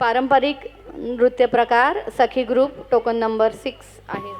पारंपरिक नृत्य प्रकार सखी ग्रुप टोकन नंबर सिक्स आहे.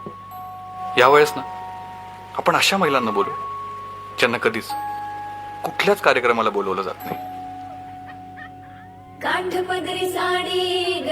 यावेळेस ना आपण अशा महिलांना बोलू ज्यांना कधीच कुठल्याच कार्यक्रमाला बोलवलं जात नाही. काठपदरी साडी ग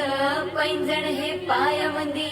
पैंजण हे पायामध्ये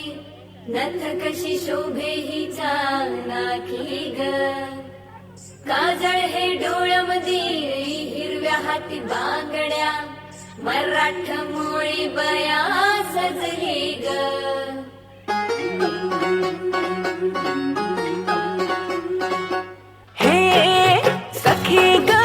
नथ कशी शोभे हिच्या नाकी ग. काजळ हे डोळ्यामध्ये हिरव्या हाती बांगड्या. मराठ मोळी बया सजली ग. हे सखी ग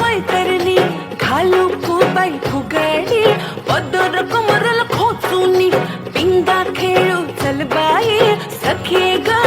मैतरणी घालू फुबाई फुगडी पदर कमरल खोचुनी पिंगा खेळू चल बाई. सखी ग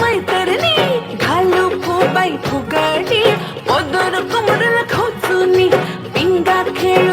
मैतरणी घालू फुबाई फुगडी पदर कमरल खोचुनी पिंगा खेळू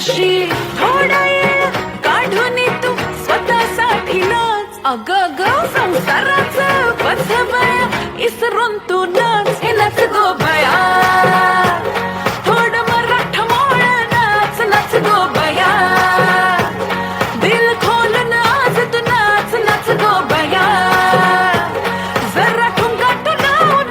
नाचू कशी थोडा काढून तू स्वतःसाठी नाच. अग ग संसाराचं पथ बया इसरून तू नाच.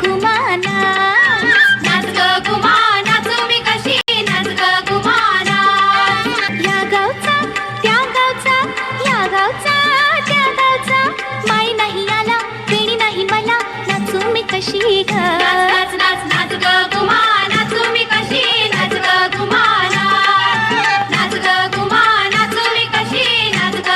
नाच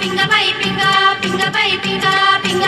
पिंगा पिंग बाई पिंगा पिंग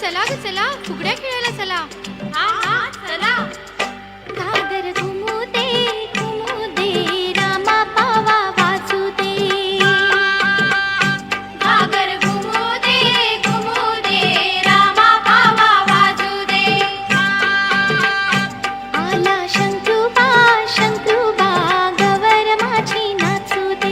चला ग चला. फुगड्या खेळायला चला. हा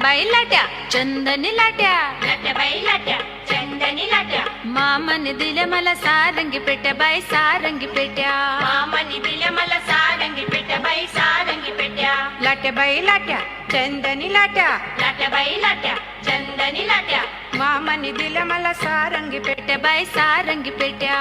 लाट्या बाई लाट्या चंदनी लाट्या लाट्याबाई लाट्या चंदनी लाट्या मामन दिल्या मला सारंगी पेट्या बाई सारंगी पेट्या मामानी दिल्या मला सारंगी पेट्या बाई सारंगी पेट्या लाट्या बाई लाट्या चंदनी लाट्या लाट्याबाई लाट्या चंदनी लाट्या मामाने दिल्या मला सारंगी पेट्या बाई सारंगी पेट्या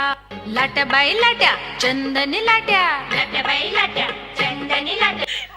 लाट्या बाई लाट्या चंदनी लाट्या लाट्याबाई लाट्या चंदनी लाट्या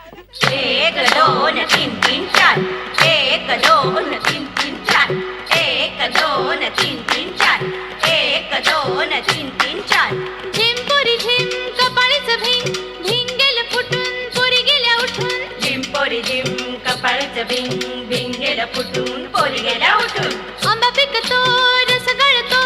तीन तीन चार एक दोन तीन तीन चार एक दोन तीन तीन चार. झिमपोरी झिम कपाळीच भिंग भिंग गेल फुटून पोरी गेल्या उठून. झिमपोरी झिम कपाळीच भिंग भिंग गेलं फुटून पोरी गेल्या उठून. आंबा पिकतो रस गळतो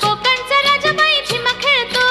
कोकणचा राजाबाई झिमा खेळतो.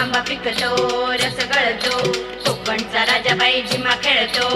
आंबा पिकतो रस गळतो कोकणचा राजाबाई झिमा खेळतो.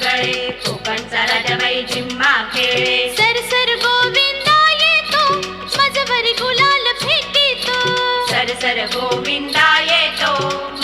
गळे कोकणचा जिम्मा खेळे सर सर गोविंदा येतो मजवर गुलाल फेकितो सर सर गोविंदा येतो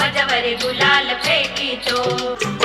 मजवर गुलाल फेकितो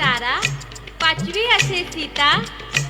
तारा पाचवी असे सीता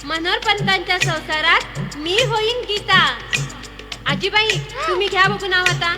मनोहर पंतांच्या संसारात मी होईन गीता. आजीबाई तुम्ही घ्या बघू नाव आता.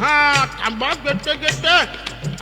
हा थांबा घेत घेते.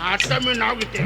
आता मी नाव घेते.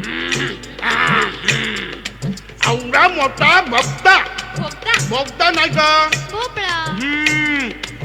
औरा मोठा भक्ता भोपता भोगता नाही का?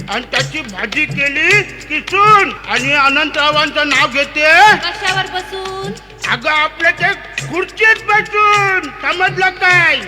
आणि त्याची भाजी केली किसून. आणि अनंतरावांचं नाव घेते. कशावर बसून? अगं आपलं ते खुर्चीच बसून समजलं काय?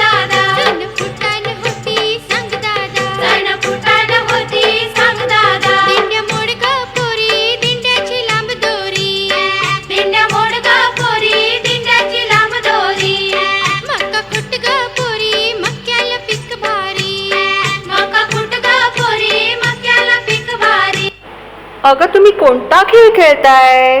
अगं तुम्ही कोणता खेळ खेळताय?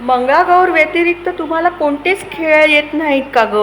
मंगळागौर. व्यतिरिक्त तुम्हाला कोणतेच खेळ येत नाहीत का ग?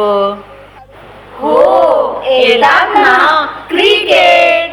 हो ना क्रिकेट.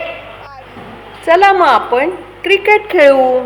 चला मग आपण क्रिकेट खेळू.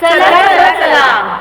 चला चला चला.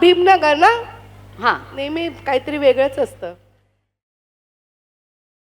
भीमनगर ना हां. नेहमी काहीतरी वेगळंच असतं.